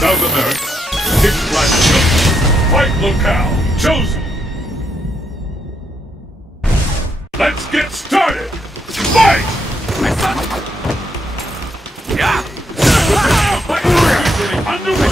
South America, Six Black Children, Fight Locale, Chosen! Let's get started! Fight! Yeah! Underway!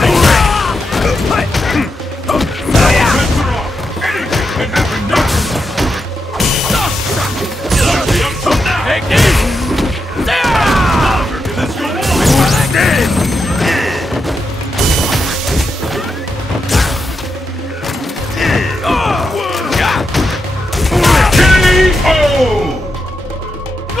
You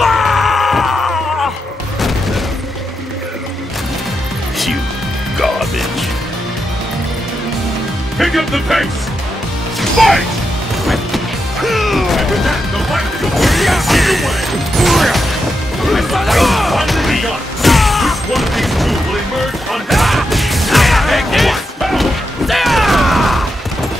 garbage! Pick up the pace!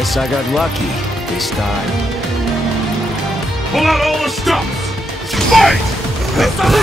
Guess I got lucky this time. Pull out all the stops! Fight!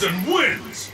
Jackson wins!